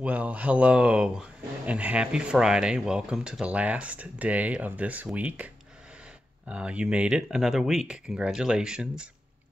Well, hello and happy Friday. Welcome to the last day of this week. Uh, you made it another week. Congratulations.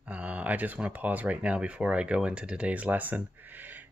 Uh, I just want to pause right now before I go into today's lesson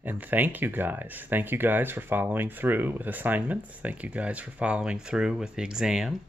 and thank you guys. Thank you guys for following through with assignments. Thank you guys for following through with the exam.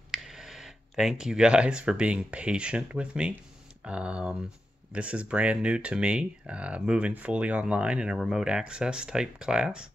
Thank you guys for being patient with me. Um, this is brand new to me, uh, moving fully online in a remote access type class.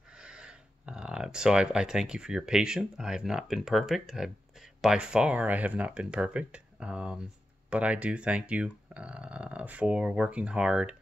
Uh, so I, I, thank you for your patience. I have not been perfect. I, by far, I have not been perfect. Um, but I do thank you uh, for working hard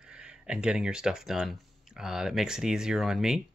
and getting your stuff done. Uh, that makes it easier on me.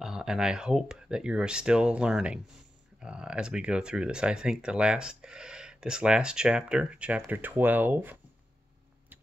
Uh, and I hope that you are still learning uh, as we go through this. I think the last, this last chapter, chapter 12,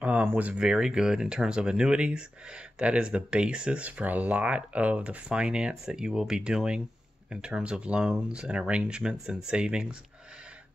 um, was very good in terms of annuities. That is the basis for a lot of the finance that you will be doing in terms of loans and arrangements and savings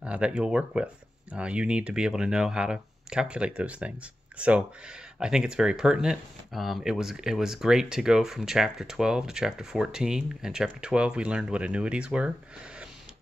uh, that you'll work with. Uh, you need to be able to know how to calculate those things. So I think it's very pertinent. Um, it was it was great to go from chapter 12 to chapter 14. And chapter 12 we learned what annuities were.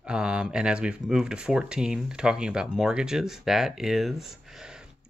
Um, and as we've moved to 14, talking about mortgages, that is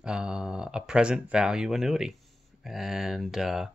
uh, a present value annuity. And uh,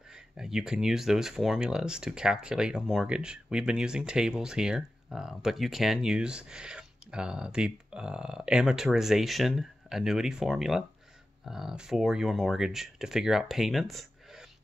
you can use those formulas to calculate a mortgage. We've been using tables here, uh, but you can use uh, the uh, amortization annuity formula uh, for your mortgage to figure out payments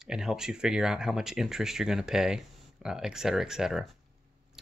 and helps you figure out how much interest you're going to pay, et cetera, et cetera.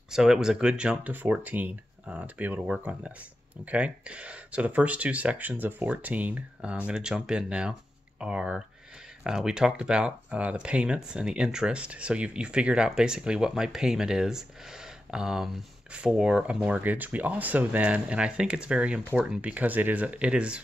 So it was a good jump to 14 to be able to work on this. Okay, so the first two sections of 14, uh, I'm going to jump in now, are uh, we talked about uh, the payments and the interest. So you you figured out basically what my payment is um, for a mortgage. We also then, and I think it's very important because it is it is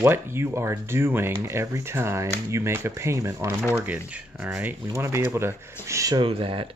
what you are doing every time you make a payment on a mortgage. All right, we want to be able to show that,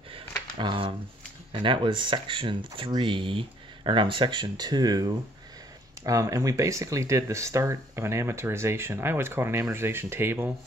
um, and that was section three or no, section two. Um, and we basically did the start of an amortization. I always call it an amortization table.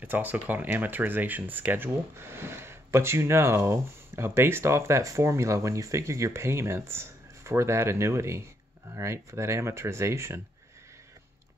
It's also called an amortization schedule. But you know, uh, based off that formula, when you figure your payments for that annuity, all right, for that amortization,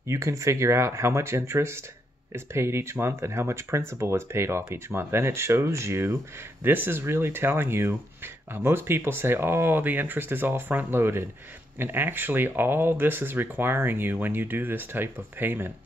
you can figure out how much interest is paid each month and how much principal is paid off each month. And it shows you, this is really telling you, uh, most people say, oh, the interest is all front loaded. And actually, all this is requiring you when you do this type of payment.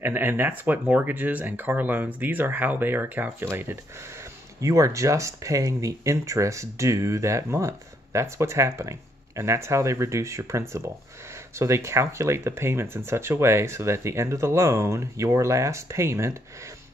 And, and that's what mortgages and car loans, these are how they are calculated. You are just paying the interest due that month. That's what's happening. And that's how they reduce your principal. So they calculate the payments in such a way so that at the end of the loan, your last payment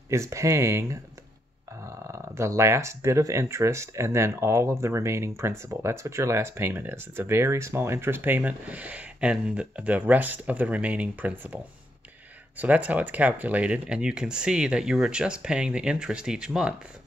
is paying uh, the last bit of interest and then all of the remaining principal. That's what your last payment is. It's a very small interest payment and the rest of the remaining principal. So that's how it's calculated, and you can see that you are just paying the interest each month.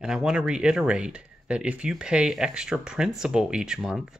And I want to reiterate that if you pay extra principal each month,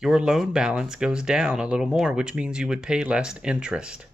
your loan balance goes down a little more, which means you would pay less interest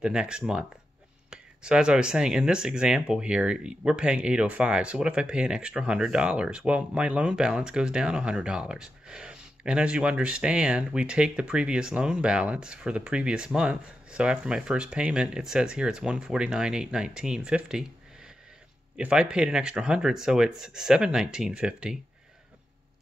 the next month. So as I was saying, in this example here, we're paying 805. So what if I pay an extra $100? Well, my loan balance goes down $100. And as you understand, we take the previous loan balance for the previous month. So after my first payment, it says here it's 149 819 50 If I paid an extra 100, so it's 719 50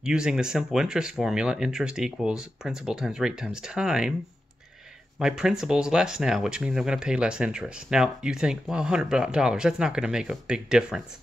using the simple interest formula, interest equals principal times rate times time, my principal is less now, which means I'm going to pay less interest. Now, you think, well, $100, that's not going to make a big difference.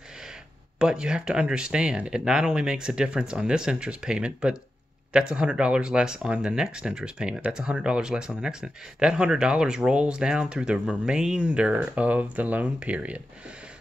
But you have to understand, it not only makes a difference on this interest payment, but that's $100 less on the next interest payment. That's $100 less on the next. That $100 rolls down through the remainder of the loan period.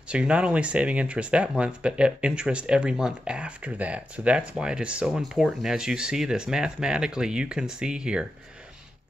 So you're not only saving interest that month, but interest every month after that. So that's why it is so important as you see this mathematically, you can see here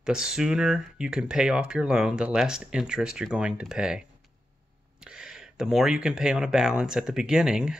the sooner you can pay off your loan, the less interest you're going to pay. The more you can pay on a balance at the beginning,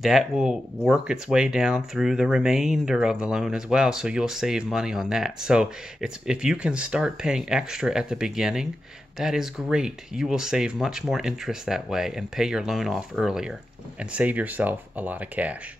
that will work its way down through the remainder of the loan as well so you'll save money on that so it's if you can start paying extra at the beginning that is great. You will save much more interest that way and pay your loan off earlier and save yourself a lot of cash.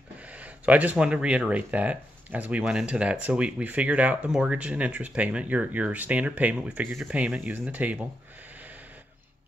So i just wanted to reiterate that as we went into that. So we, we figured out the mortgage and interest payment your your standard payment. We figured your payment using the table.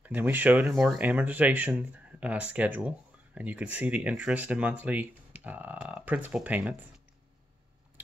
And then we showed a more amortization uh, schedule and you could see the interest and monthly uh, principal payments.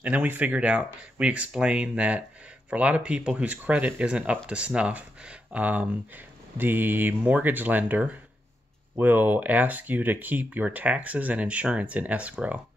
And then we figured out, we explained that for a lot of people whose credit isn't up to snuff, um, the mortgage lender will ask you to keep your taxes and insurance in escrow.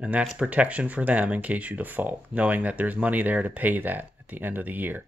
And that's protection for them in case you default, knowing that there's money there to pay that at the end of the year.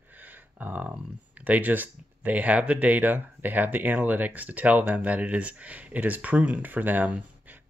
Um, they just they have the data, they have the analytics to tell them that it is it is prudent for them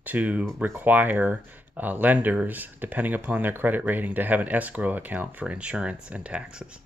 to require uh, lenders, depending upon their credit rating, to have an escrow account for insurance and taxes.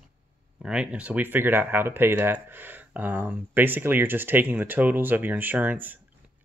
All right, and so we figured out how to pay that. Um, basically, you're just taking the totals of your insurance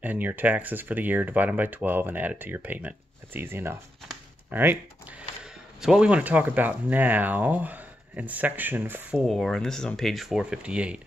and your taxes for the year, divide them by 12, and add it to your payment. That's easy enough. All right. So what we want to talk about now in section four, and this is on page 458,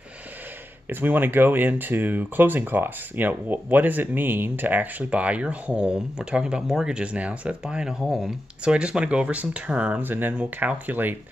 is we want to go into closing costs. You know, wh- what does it mean to actually buy your home? We're talking about mortgages now, so that's buying a home. So I just want to go over some terms, and then we'll calculate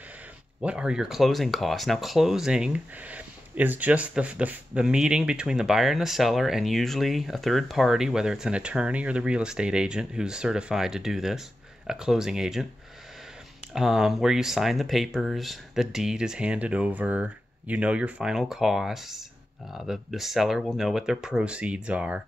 what are your closing costs. Now, closing is just the, the, the meeting between the buyer and the seller, and usually a third party, whether it's an attorney or the real estate agent who's certified to do this, a closing agent um, where you sign the papers, the deed is handed over, you know your final costs, uh, the, the seller will know what their proceeds are.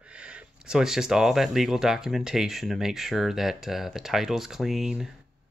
So it's just all that legal documentation to make sure that uh, the title's clean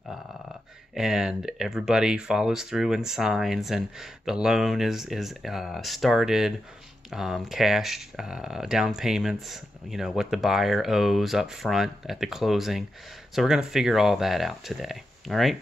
uh, and everybody follows through and signs, and the loan is is uh, started. Um, cash uh, down payments, you know what the buyer owes up front at the closing. So we're going to figure all that out today. All right.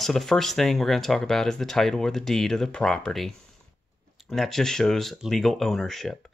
So the first thing we're going to talk about is the title or the deed of the property, and that just shows legal ownership.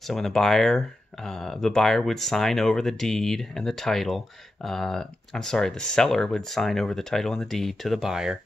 So when the buyer uh, the buyer would sign over the deed and the title. Uh, I'm sorry, the seller would sign over the title and the deed to the buyer.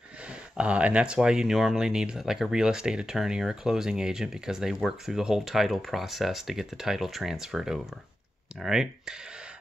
Uh, and that's why you normally need like a real estate attorney or a closing agent because they work through the whole title process to get the title transferred over. All right.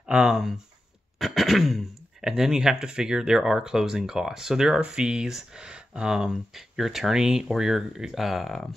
Um, and then you have to figure there are closing costs. So there are fees. Um, your attorney or your uh,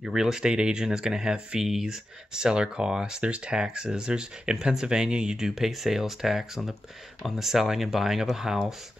your real estate agent is going to have fees, seller costs. There's taxes. There's in Pennsylvania you do pay sales tax on the on the selling and buying of a house.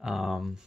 Um,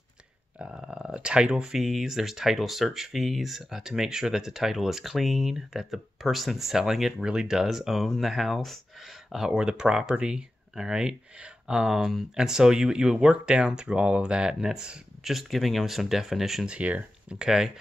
uh, title fees. There's title search fees uh, to make sure that the title is clean, that the person selling it really does own the house uh, or the property. All right. Um, and so you, you work down through all of that, and that's just giving you some definitions here. Okay.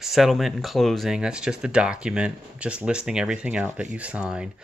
Settlement and closing, that's just the document, just listing everything out that you sign.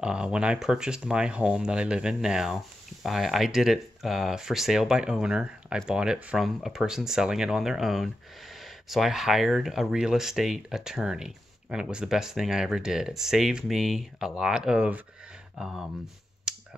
Uh, when I purchased my home that I live in now, I, I did it uh, for sale by owner. I bought it from a person selling it on their own. So I hired a real estate attorney, and it was the best thing I ever did. It saved me a lot of um,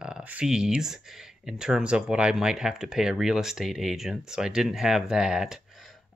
uh, fees in terms of what I might have to pay a real estate agent. So I didn't have that.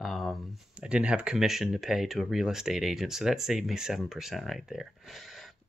Um, I didn't have commission to pay to a real estate agent. So that saved me 7% right there.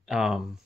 Um,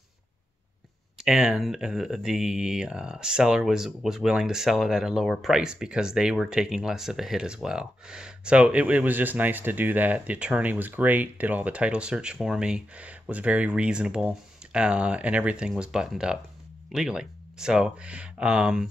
and uh, the uh, seller was was willing to sell it at a lower price because they were taking less of a hit as well. So it, it was just nice to do that. The attorney was great, did all the title search for me, was very reasonable, uh, and everything was buttoned up legally. So um,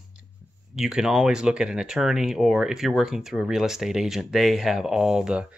you can always look at an attorney, or if you're working through a real estate agent, they have all the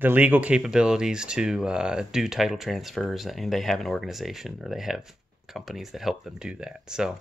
the legal capabilities to uh, do title transfers, and they have an organization or they have companies that help them do that. So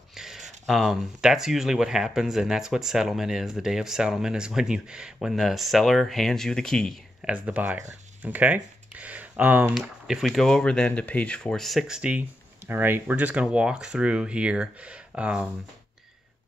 um, that's usually what happens, and that's what settlement is. The day of settlement is when you when the seller hands you the key as the buyer. Okay. Um, if we go over then to page 460, all right, we're just going to walk through here um,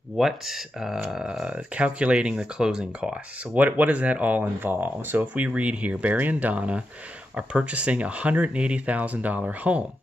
what uh, calculating the closing costs. So what what does that all involve? So if we read here, Barry and Donna are purchasing a hundred eighty thousand dollar home.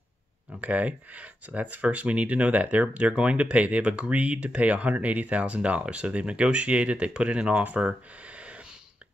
Okay, So that's first we need to know that. They're they're going to pay. They've agreed to pay $180,000. So they've negotiated, they put in an offer.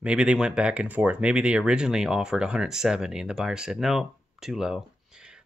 Maybe they went back and forth. Maybe they originally offered 170 and the buyer said, "No, too low."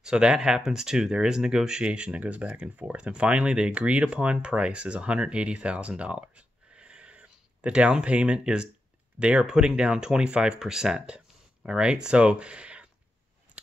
So that happens too. There is negotiation that goes back and forth. And finally, the agreed upon price is $180,000. The down payment is they are putting down 25%. All right? So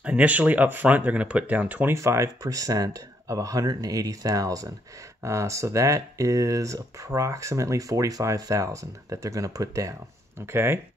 initially up front they're going to put down 25% of 180,000. Uh, so that is approximately $45,000 that they're going to put down. Okay?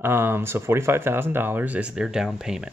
Um, so $45,000 is their down payment.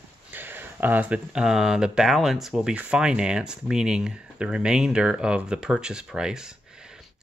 Uh, the, uh, the balance will be financed, meaning the remainder of the purchase price.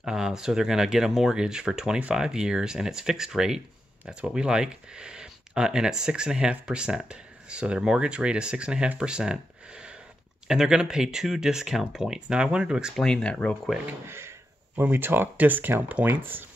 Uh, so they're going to get a mortgage for 25 years and it's fixed rate. That's what we like. Uh, and it's 6.5%. So their mortgage rate is 6.5%. And they're going to pay two discount points. Now, I wanted to explain that real quick. When we talk discount points,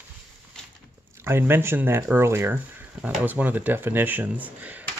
I had mentioned that earlier. Uh, that was one of the definitions.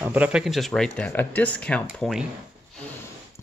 Uh, but if I can just write that, a discount point,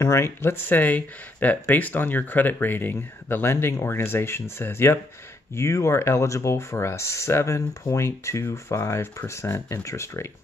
all right, let's say that based on your credit rating, the lending organization says, yep, you are eligible for a 7.25% interest rate.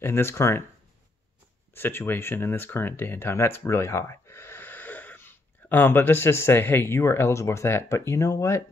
In this current situation, in this current day and time, that's really high. Um, but let's just say, hey, you are eligible for that. But you know what?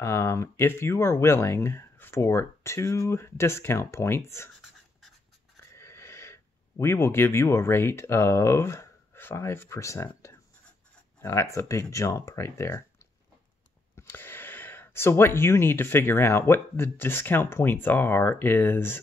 Um, if you are willing for two discount points, we will give you a rate of 5%. Now that's a big jump right there. So what you need to figure out, what the discount points are, is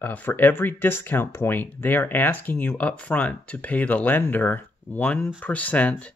uh, for every discount point, they are asking you up front to pay the lender 1%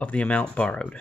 of the amount borrowed.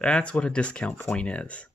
That's what a discount point is.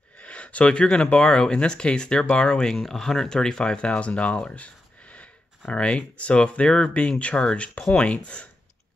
So if you're going to borrow, in this case, they're borrowing $135,000. All right. So if they're being charged points,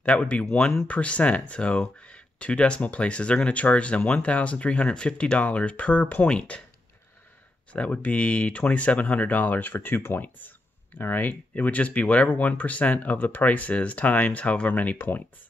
that would be 1%. So two decimal places, they're going to charge them $1,350 per point. So that would be $2,700 for two points. All right. It would just be whatever 1% of the price is times however many points.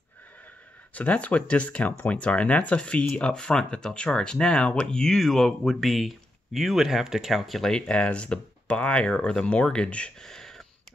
So that's what discount points are. And that's a fee up front that they'll charge. Now, what you uh, would be, you would have to calculate as the buyer or the mortgage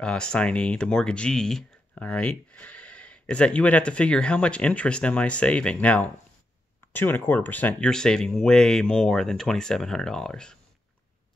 uh, signee, the mortgagee, all right, is that you would have to figure how much interest am I saving? Now, two and a quarter percent, you're saving way more than $2,700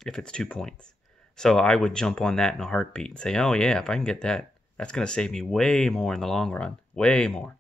if it's two points. So I would jump on that in a heartbeat and say, oh, yeah, if I can get that, that's going to save me way more in the long run, way more.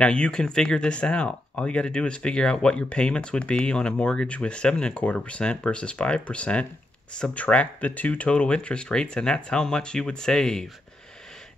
Now you can figure this out. All you got to do is figure out what your payments would be on a mortgage with seven and a quarter percent versus five percent. Subtract the two total interest rates, and that's how much you would save.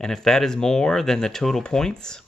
And if that is more than the total points,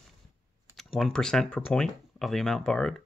one percent per point of the amount borrowed,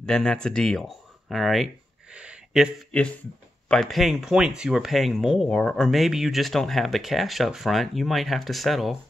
then that's a deal. All right. If if by paying points you are paying more, or maybe you just don't have the cash up front, you might have to settle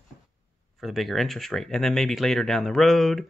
for the bigger interest rate. And then maybe later down the road,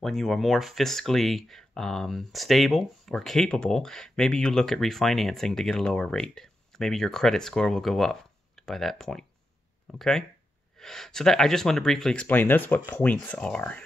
when you are more fiscally um, stable or capable, maybe you look at refinancing to get a lower rate. Maybe your credit score will go up by that point. Okay? So that I just wanted to briefly explain that's what points are.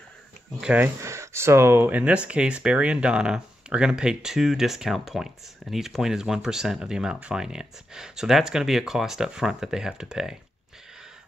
Okay? So in this case, Barry and Donna are going to pay two discount points, and each point is 1% of the amount financed. So that's going to be a cost up front that they have to pay.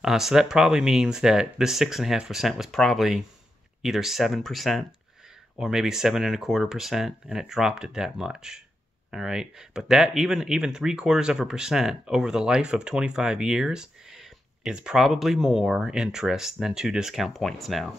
Uh, so that probably means that this six and a half percent was probably either seven percent or maybe seven and a quarter percent, and it dropped it that much. All right, but that even even three quarters of a percent over the life of 25 years is probably more interest than two discount points now.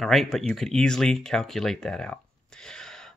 All right, but you could easily calculate that out.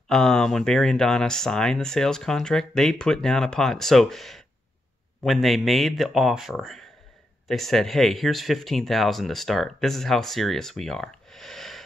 Um, when Barry and Donna signed the sales contract, they put down a pot. So when they made the offer, they said, "Hey, here's 15,000 to start. This is how serious we are."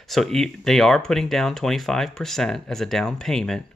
So they are putting down 25% as a down payment.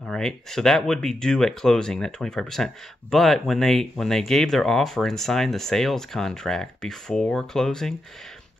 All right. So that would be due at closing, that 25%. But when they when they gave their offer and signed the sales contract before closing,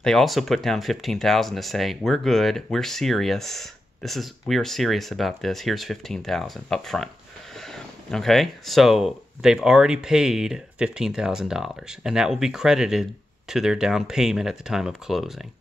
they also put down 15,000 to say, "We're good. We're serious. This is we are serious about this. Here's 15,000 up front." Okay? So they've already paid $15,000, and that will be credited to their down payment at the time of closing.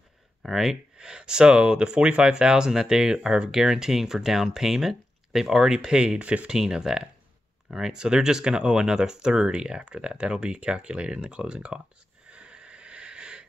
All right. So the 45,000 that they are guaranteeing for down payment, they've already paid 15 of that. All right. So they're just going to owe another 30 after that. That'll be calculated in the closing costs.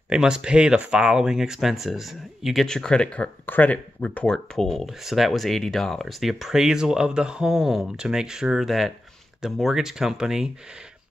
They must pay the following expenses. You get your credit credit report pulled. So that was $80. The appraisal of the home to make sure that the mortgage company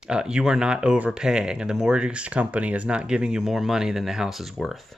uh, you are not overpaying and the mortgage company is not giving you more money than the house is worth.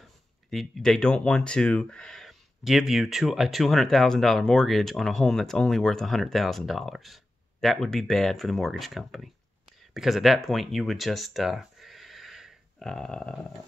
They don't want to give you two, a $200,000 mortgage on a home that's only worth $100,000. That would be bad for the mortgage company because at that point you would just uh, uh,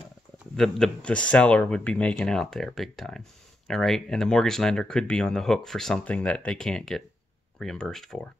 the, the the seller would be making out there big time. All right, and the mortgage lender could be on the hook for something that they can't get reimbursed for.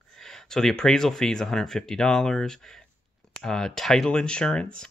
So the appraisal fee is $150. Uh, title insurance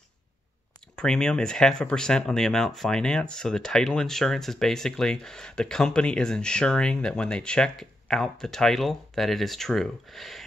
premium is half a percent on the amount financed. So the title insurance is basically the company is ensuring that when they check out the title that it is true.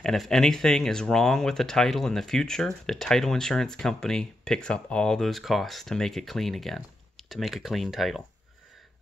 And if anything is wrong with the title in the future, the title insurance company picks up all those costs to make it clean again, to make a clean title.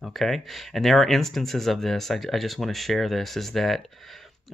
Okay? And there are instances of this. I, I just want to share this is that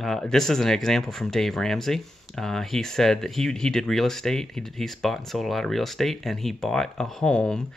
uh, this is an example from Dave Ramsey. Uh, he said that he he did real estate. He did, he's bought and sold a lot of real estate, and he bought a home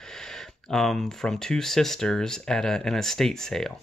um, from two sisters at a, an estate sale.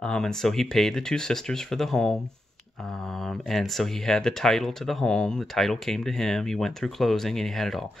Um, and so he paid the two sisters for the home. Um, and so he had the title to the home. The title came to him. He went through closing and he had it all.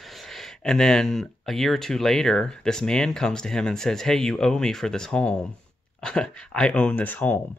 And then a year or two later, this man comes to him and says, Hey, you owe me for this home. I own this home.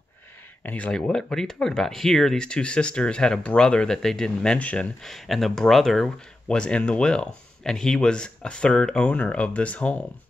And he's like, What? What are you talking about? Here, these two sisters had a brother that they didn't mention, and the brother was in the will, and he was a third owner of this home.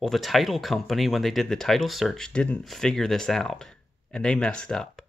Well, the title company, when they did the title search, didn't figure this out, and they messed up.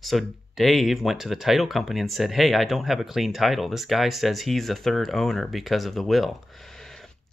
So Dave went to the title company and said, Hey, I don't have a clean title. This guy says he's a third owner because of the will.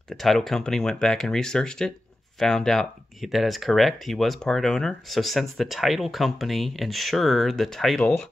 The title company went back and researched it, found out that is correct. He was part owner. So since the title company ensured the title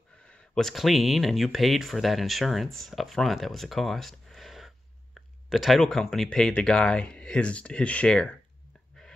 was clean and you paid for that insurance up front, that was a cost. The title company paid the guy his his share.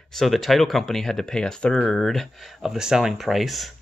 So the title company had to pay a third of the selling price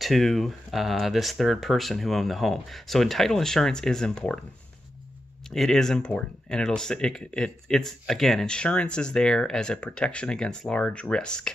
to uh, this third person who owned the home. So title insurance is important. It is important, and it'll it, it it's again insurance is there as a protection against large risk.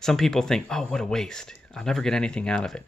Some people think, oh, what a waste! I'll never get anything out of it.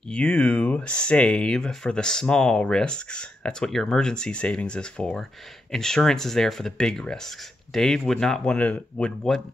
You save for the small risks. That's what your emergency savings is for. Insurance is there for the big risks. Dave would not want to would what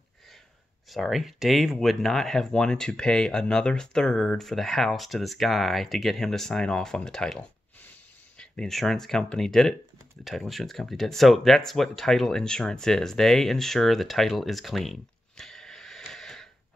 sorry, Dave would not have wanted to pay another third for the house to this guy to get him to sign off on the title. The insurance company did it the title insurance company did. So that's what title insurance is. They ensure the title is clean.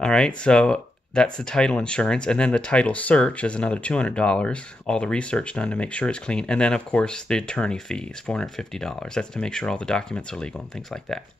All right, so that's the title insurance. And then the title search is another $200, all the research done to make sure it's clean. And then, of course, the attorney fees, $450. That's to make sure all the documents are legal and things like that.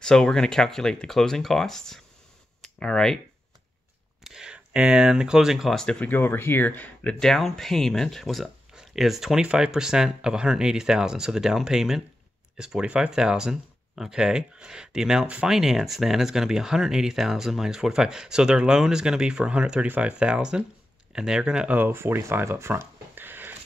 So we're going to calculate the closing costs. All right. And the closing cost, if we go over here, the down payment was is 25% of 180,000. So the down payment is 45,000. Okay. The amount financed then is going to be 180,000 minus 45. So their loan is going to be for 135,000 and they're going to owe 45 up front.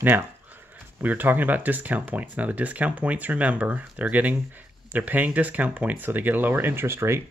Now, we were talking about discount points. Now the discount points, remember, they're getting they're paying discount points so they get a lower interest rate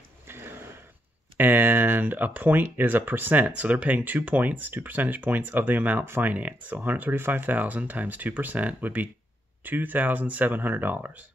and a point is a percent. So they're paying two points, two percentage points of the amount financed. So 135,000 times 2% would be $2,700.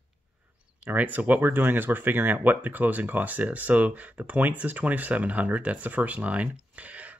All right, so what we're doing is we're figuring out what the closing cost is. So the points is 2,700, that's the first line.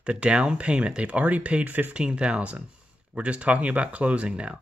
The down payment, they've already paid 15,000. We're just talking about closing now.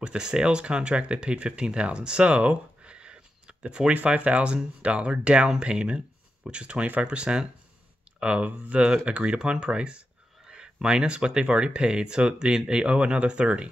With the sales contract, they paid 15,000. So the $45,000 down payment which is 25% of the agreed upon price, minus what they've already paid. So they, they owe another 30.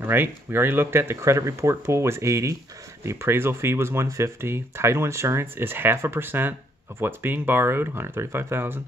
All right. We already looked at the credit report pool was 80. The appraisal fee was 150. Title insurance is half a percent of what's being borrowed, 135,000.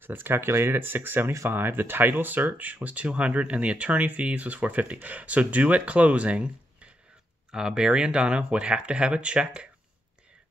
So that's calculated at 675. The title search was 200 and the attorney fees was 450. So due at closing, uh, Barry and Donna would have to have a check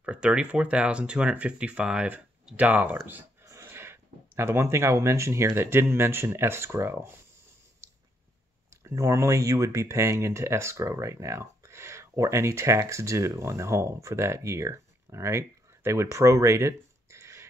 for $34,255 Now, the one thing I will mention here that didn't mention escrow. Normally, you would be paying into escrow right now or any tax due on the home for that year. All right. They would prorate it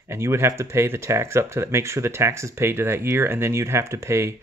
and you would have to pay the tax up to that, make sure the tax is paid to that year, and then you'd have to pay.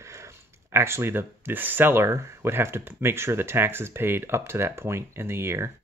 Actually, the the seller would have to make sure the tax is paid up to that point in the year,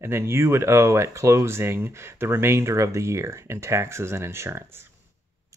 and then you would owe at closing the remainder of the year in taxes and insurance.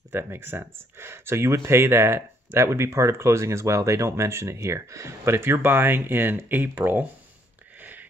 If that makes sense. So you would pay that. That would be part of closing as well. They don't mention it here. But if you're buying in April,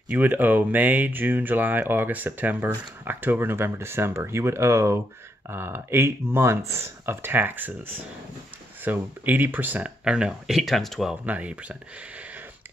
you would owe May, June, July, August, September, October, November, December. You would owe uh, eight months of taxes. So 80%, or no, 8 times 12, not 80%.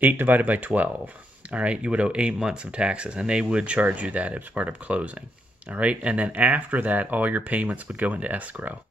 8 divided by 12. All right, you would owe eight months of taxes, and they would charge you that as part of closing. All right, and then after that, all your payments would go into escrow,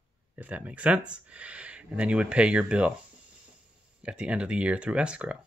if that makes sense. And then you would pay your bill at the end of the year through escrow.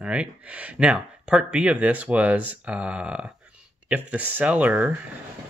All right, now part B of this was uh, if the seller,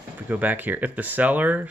if we go back here, if the seller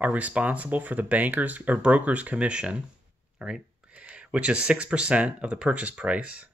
are responsible for the banker's or broker's commission, all right, which is 6% of the purchase price.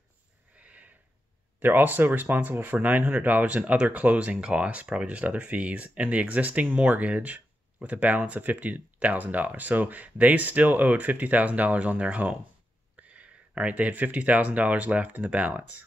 They're also responsible for $900 in other closing costs, probably just other fees, and the existing mortgage with a balance of $50,000. So they still owed $50,000 on their home. All right, they had $50,000 left in the balance.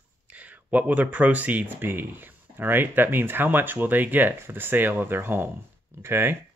What will their proceeds be? All right, that means how much will they get for the sale of their home? Okay?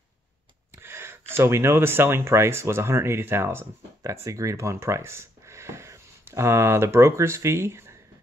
So we know the selling price was 180,000. That's the agreed upon price. Uh, the broker's fee,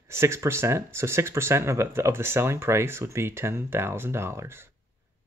6%. So 6% of, of the selling price would be $10,000,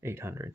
800.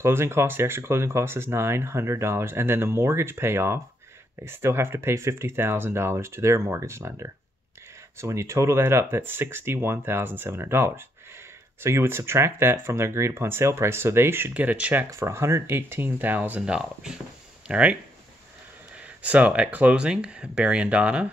Closing costs, the extra closing cost is $900. And then the mortgage payoff, they still have to pay $50,000 to their mortgage lender. So when you total that up, that's $61,700. So you would subtract that from the agreed upon sale price. So they should get a check for $118,000. All right? So at closing, Barry and Donna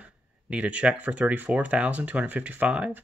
need a check for 34,255.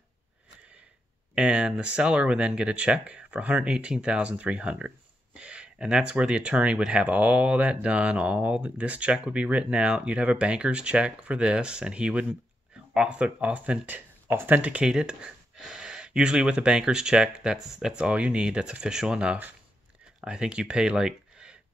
And the seller would then get a check for $118,300. And that's where the attorney would have all that done. All this check would be written out. You'd have a banker's check for this, and he would authentic, authenticate it Usually with a banker's check, that's that's all you need. That's official enough. I think you pay like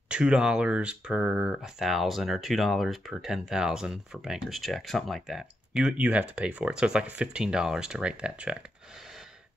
two dollars per a thousand or two dollars per ten thousand for banker's check, something like that. You you have to pay for it. So it's like fifteen dollars to write that check.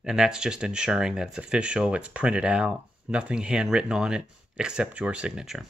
And that's just ensuring that it's official, it's printed out, nothing handwritten on it except your signature.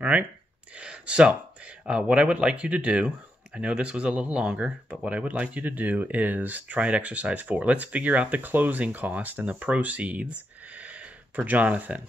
All right. So, uh, what I would like you to do I know this was a little longer, but what I would like you to do is try at exercise four. Let's figure out the closing cost and the proceeds for Jonathan.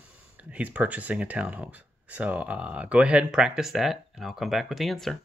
He's purchasing a townhouse. So uh, go ahead and practice that, and I'll come back with the answer.